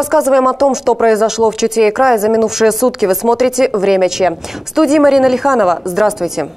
Рассказываем о том, что произошло в Чите и крае за минувшие сутки. Вы смотрите «Время Че». В студии Марина Лиханова. Здравствуйте.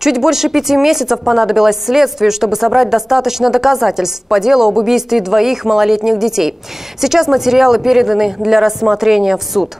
Чуть больше пяти месяцев понадобилось следствию, чтобы собрать достаточно доказательств по делу об убийстве двоих малолетних детей. Сейчас материалы переданы для рассмотрения в суд.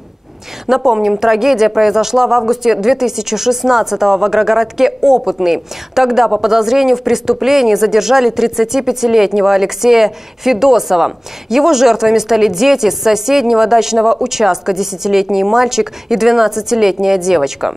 Напомним, трагедия произошла в августе 2016-го в агрогородке Опытный. Тогда по подозрению в преступлении задержали 35-летнего Алексея Федосова. Его жертвами стали дети с соседнего дачного участка, 10-летний мальчик и 12-летняя девочка.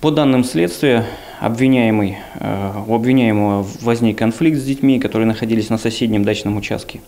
По данным следствия, обвиняемый, э, у обвиняемого возник конфликт с детьми, которые находились на соседнем дачном участке.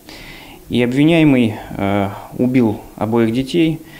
И обвиняемый э, убил обоих детей –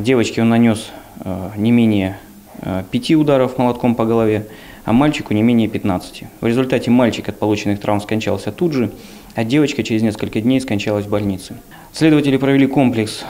девочке он нанес э, не менее э, пяти ударов молотком по голове, а мальчику не менее 15. В результате мальчик от полученных травм скончался тут же, а девочка через несколько дней скончалась в больнице. Следователи провели комплекс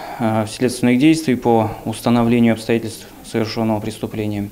следственных действий по установлению обстоятельств совершенного преступления.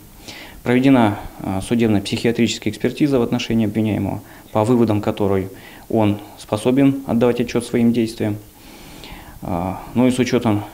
Проведена судебно-психиатрическая экспертиза в отношении обвиняемого, по выводам которой он способен отдавать отчет своим действиям. Ну и с учетом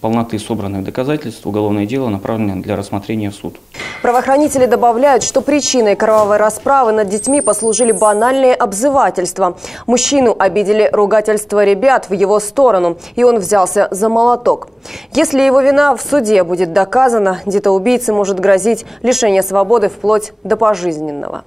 полноты собранных доказательств уголовное дело направлено для рассмотрения в суд. Правоохранители добавляют, что причиной кровавой расправы над детьми послужили банальные обзывательства. Мужчину обидели ругательства ребят в его сторону, и он взялся за молоток. Если его вина в суде будет доказана, детоубийце может грозить лишение свободы вплоть до пожизненного.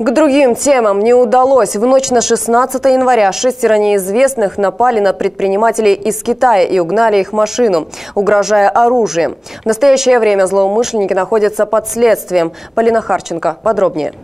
К другим темам не удалось. В ночь на 16 января шестеро неизвестных напали на предпринимателей из Китая и угнали их машину, угрожая оружием. В настоящее время злоумышленники находятся под следствием. Полина Харченко. Подробнее.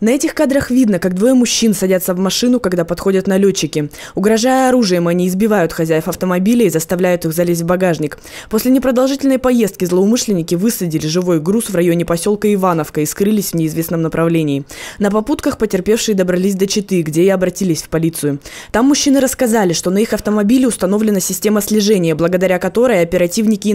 На этих кадрах видно, как двое мужчин садятся в машину, когда подходят налетчики. Угрожая оружием, они избивают хозяев автомобиля и заставляют их залезть в багажник. После непродолжительной поездки злоумышленники высадили живой груз в районе поселка Ивановка и скрылись в неизвестном направлении. На попутках потерпевшие добрались до Читы, где и обратились в полицию. Там мужчины рассказали, что на их автомобиле установлена система слежения, благодаря которой оперативники и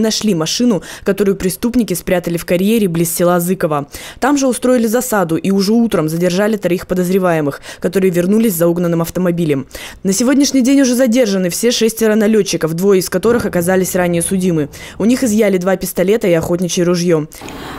нашли машину, которую преступники спрятали в карьере близ села Зыкова. Там же устроили засаду и уже утром задержали троих подозреваемых, которые вернулись за угнанным автомобилем. На сегодняшний день уже задержаны все шестеро налетчиков, двое из которых оказались ранее судимы. У них изъяли два пистолета и охотничье ружье.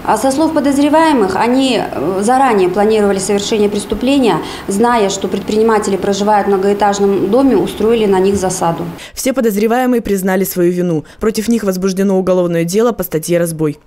А со слов подозреваемых, они э, заранее планировали совершение преступления, зная, что предприниматели проживают в многоэтажном доме, устроили на них засаду. Все подозреваемые признали свою вину. Против них возбуждено уголовное дело по статье «Разбой».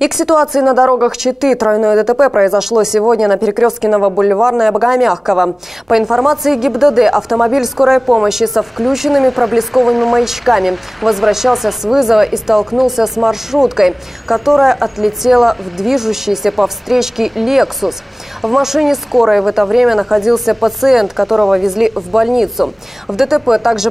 И к ситуации на дорогах Читы тройное ДТП произошло сегодня на перекрестке Новобульварная Богомягкова. По информации ГИБДД, автомобиль скорой помощи со включенными проблесковыми маячками возвращался с вызова и столкнулся с маршруткой, которая отлетела в движущийся по встречке «Лексус». В машине скорой в это время находился пациент, которого везли в больницу. В ДТП также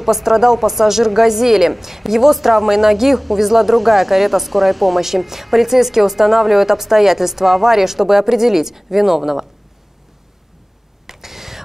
пострадал пассажир «Газели». Его с травмой ноги увезла другая карета скорой помощи. Полицейские устанавливают обстоятельства аварии, чтобы определить виновного.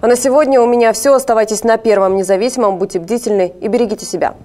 А на сегодня у меня все. Оставайтесь на Первом независимом, будьте бдительны и берегите себя.